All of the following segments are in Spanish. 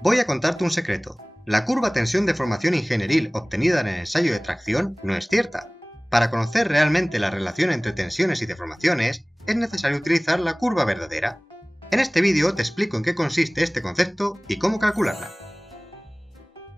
Voy a contarte un secreto. La curva tensión-deformación ingenieril obtenida en el ensayo de tracción no es cierta. Para conocer realmente la relación entre tensiones y deformaciones, es necesario utilizar la curva verdadera. En este vídeo te explico en qué consiste este concepto y cómo calcularla.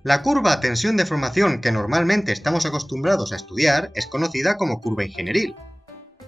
La curva tensión-deformación que normalmente estamos acostumbrados a estudiar es conocida como curva ingenieril,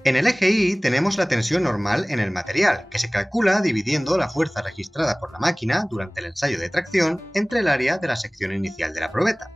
en el eje Y tenemos la tensión normal en el material, que se calcula dividiendo la fuerza registrada por la máquina durante el ensayo de tracción entre el área de la sección inicial de la probeta.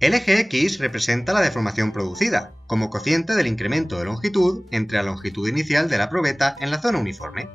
El eje X representa la deformación producida, como cociente del incremento de longitud entre la longitud inicial de la probeta en la zona uniforme.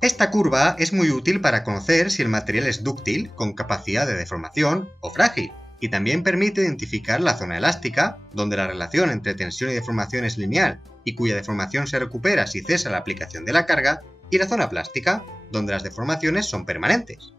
Esta curva es muy útil para conocer si el material es dúctil, con capacidad de deformación, o frágil, y también permite identificar la zona elástica, donde la relación entre tensión y deformación es lineal y cuya deformación se recupera si cesa la aplicación de la carga, y la zona plástica, donde las deformaciones son permanentes.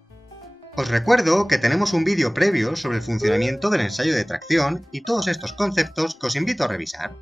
Os recuerdo que tenemos un vídeo previo sobre el funcionamiento del ensayo de tracción y todos estos conceptos que os invito a revisar.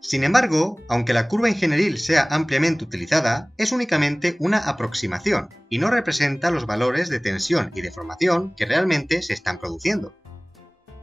Sin embargo, aunque la curva ingenieril sea ampliamente utilizada, es únicamente una aproximación y no representa los valores de tensión y deformación que realmente se están produciendo.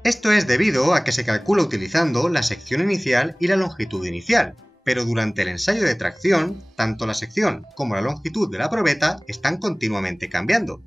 Esto es debido a que se calcula utilizando la sección inicial y la longitud inicial, pero durante el ensayo de tracción, tanto la sección como la longitud de la probeta están continuamente cambiando.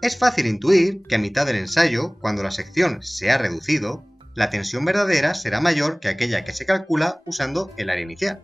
Es fácil intuir que a mitad del ensayo, cuando la sección se ha reducido, la tensión verdadera será mayor que aquella que se calcula usando el área inicial.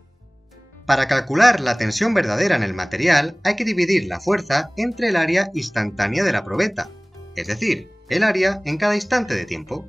Para calcular la tensión verdadera en el material hay que dividir la fuerza entre el área instantánea de la probeta, es decir, el área en cada instante de tiempo.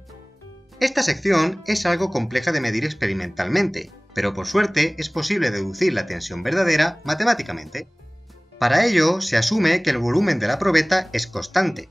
Esta sección es algo compleja de medir experimentalmente, pero por suerte es posible deducir la tensión verdadera matemáticamente. Para ello se asume que el volumen de la probeta es constante,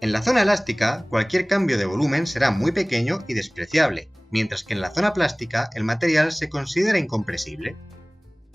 en la zona elástica, cualquier cambio de volumen será muy pequeño y despreciable, mientras que en la zona plástica el material se considera incompresible.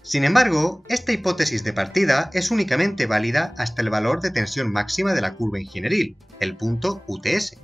Sin embargo, esta hipótesis de partida es únicamente válida hasta el valor de tensión máxima de la curva ingenieril, el punto UTS.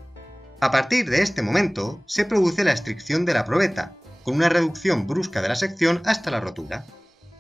A partir de este momento, se produce la estricción de la probeta, con una reducción brusca de la sección hasta la rotura.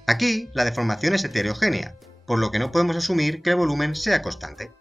Aquí, la deformación es heterogénea, por lo que no podemos asumir que el volumen sea constante.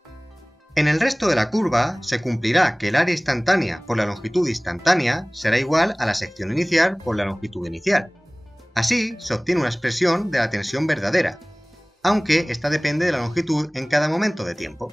En el resto de la curva se cumplirá que el área instantánea por la longitud instantánea será igual a la sección inicial por la longitud inicial. Así se obtiene una expresión de la tensión verdadera, aunque esta depende de la longitud en cada momento de tiempo.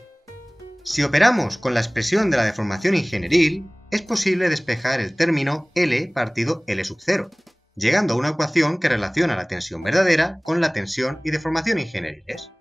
Si operamos con la expresión de la deformación ingenieril, es posible despejar el término L partido L sub 0, llegando a una ecuación que relaciona la tensión verdadera con la tensión y deformación ingenieriles.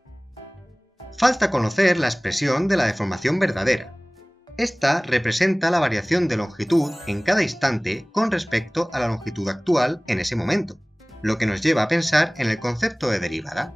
Falta conocer la expresión de la deformación verdadera. Esta representa la variación de longitud en cada instante con respecto a la longitud actual en ese momento, lo que nos lleva a pensar en el concepto de derivada.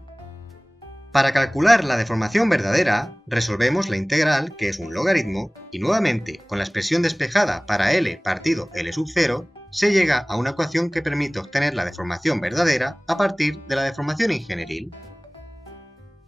Para calcular la deformación verdadera, resolvemos la integral, que es un logaritmo, y nuevamente, con la expresión despejada para L partido L sub 0, se llega a una ecuación que permite obtener la deformación verdadera a partir de la deformación ingenieril.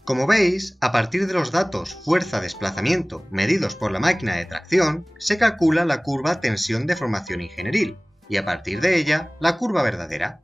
Como veis, a partir de los datos fuerza-desplazamiento medidos por la máquina de tracción, se calcula la curva tensión-deformación ingenieril, y a partir de ella, la curva verdadera.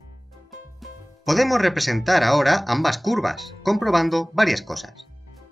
Podemos representar ahora ambas curvas, comprobando varias cosas.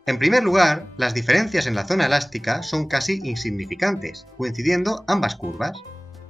En primer lugar, las diferencias en la zona elástica son casi insignificantes, coincidiendo ambas curvas.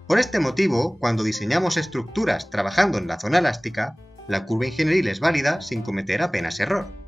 Por este motivo, cuando diseñamos estructuras trabajando en la zona elástica, la curva ingenieril es válida sin cometer apenas error.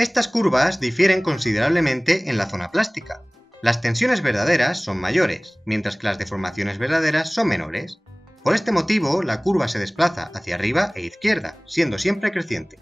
Estas curvas difieren considerablemente en la zona plástica. Las tensiones verdaderas son mayores, mientras que las deformaciones verdaderas son menores. Por este motivo, la curva se desplaza hacia arriba e izquierda, siendo siempre creciente.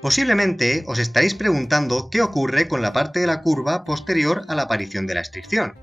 Posiblemente os estaréis preguntando qué ocurre con la parte de la curva posterior a la aparición de la estricción.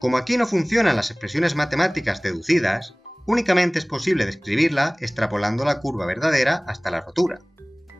Como aquí no funcionan las expresiones matemáticas deducidas, únicamente es posible describirla extrapolando la curva verdadera hasta la rotura.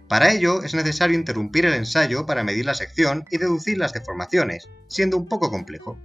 Para ello es necesario interrumpir el ensayo para medir la sección y deducir las deformaciones, siendo un poco complejo.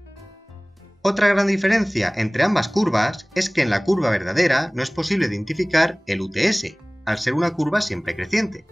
Otra gran diferencia entre ambas curvas es que en la curva verdadera no es posible identificar el UTS, al ser una curva siempre creciente.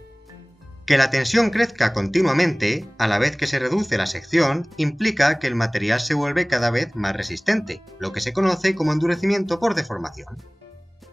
Que la tensión crezca continuamente, a la vez que se reduce la sección, implica que el material se vuelve cada vez más resistente, lo que se conoce como endurecimiento por deformación.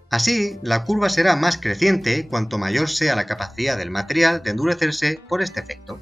Así, la curva será más creciente cuanto mayor sea la capacidad del material de endurecerse por este efecto.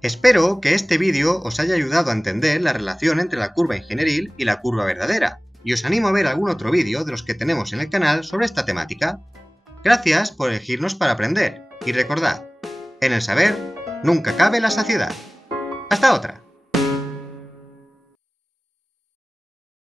Espero que este vídeo os haya ayudado a entender la relación entre la curva ingenieril y la curva verdadera, y os animo a ver algún otro vídeo de los que tenemos en el canal sobre esta temática. Gracias por elegirnos para aprender, y recordad, en el saber nunca cabe la saciedad. ¡Hasta otra!